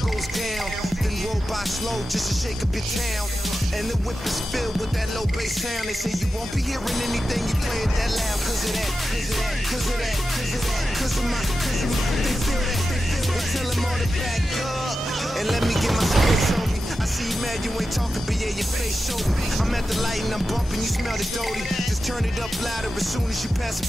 Goes down. Then roll by slow just to shake up your town. And the whip is filled with that low bass sound. They say you won't be hearing anything you play it that loud. Cause of that, cause of that, cause of that, cause of that, cause of my, cause of my. They feel that, they feel that. Tell them all to back up. And let me get my space on. I see you mad, you ain't talking, but yeah, your face showed me. I'm at the light and I'm bumping, you smell the doty. Just turn it up louder as soon as you pass the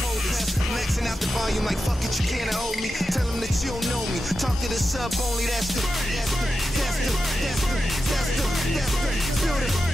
police. Maxing out the volume like fuck it, you can't hold me. Tell them that you don't know me. Talk to the sub only, that's the, that's the, that's the, that's the, that's the, that's the. It, feel it.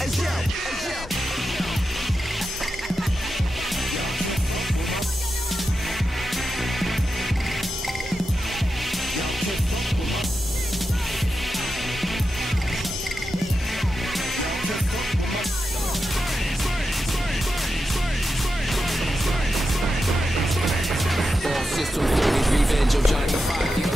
Hey yo, hey yo.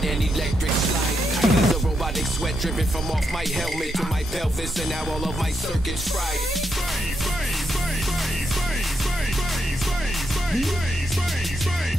And electric slide. I need the robotic sweat dripping from off my helmet to my pelvis, and now all of my circuits fried.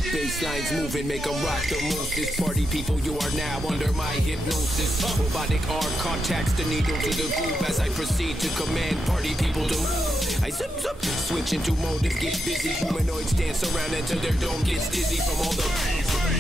Baselines moving, make them rock the most. This party people, you are now under my hypnosis. Robotic arm contacts the needle to the groove as I proceed to command party people to move. I zip zip, switch into mode and get busy. Humanoids dance around until their dome gets dizzy from all the.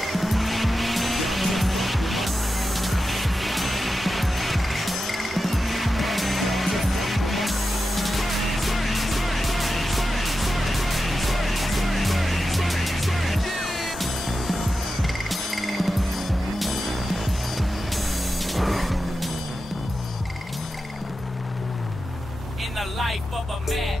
The life of a man.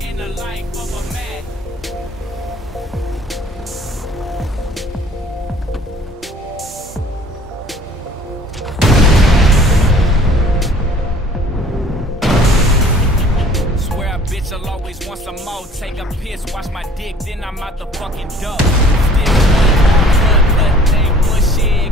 In the life of a man. Will always want some more. Take a piss, wash my dick, then I'm out the fucking duck. Still.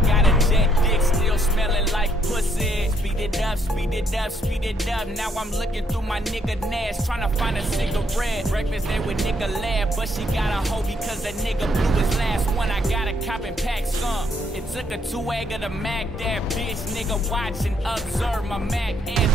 Got a jet dick, still smelling like pussy. Speed it up, speed it up, speed it up. Now I'm looking through my nigga Nash, trying to find a cigarette. Breakfast there with nigga Lab, but she got a hoe because the nigga blew his last one. I got a cop and pack some. It took a two egg of the Mac, that bitch nigga watch and observe my Mac antics.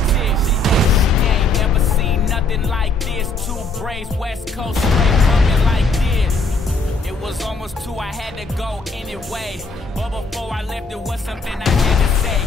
Seen like this. Two braids, West Coast, straight coming like this. It was almost two, I had to go anyway. But before I left, it was something I had to say.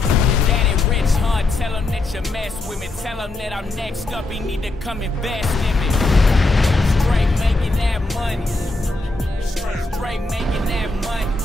Daddy Rich, huh? Tell him that you mess with me. Tell him that I'm next up, he need to come invest in me. Straight making that money. Straight making that money.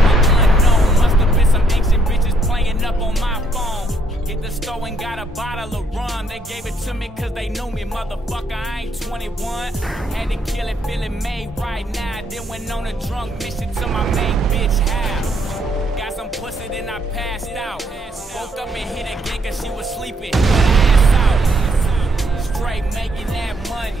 Cause she was sleeping. Ass out. Straight making that money.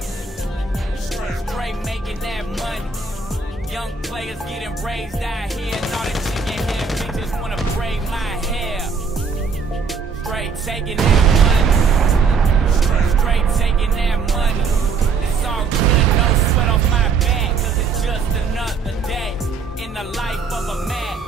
Straight making that money. Young players getting raised out here. And all the chicken hair bitches wanna braid my hair. Straight taking that money. Straight taking that money. It's all good, no sweat off my back, cause it's just another day in the life of a man.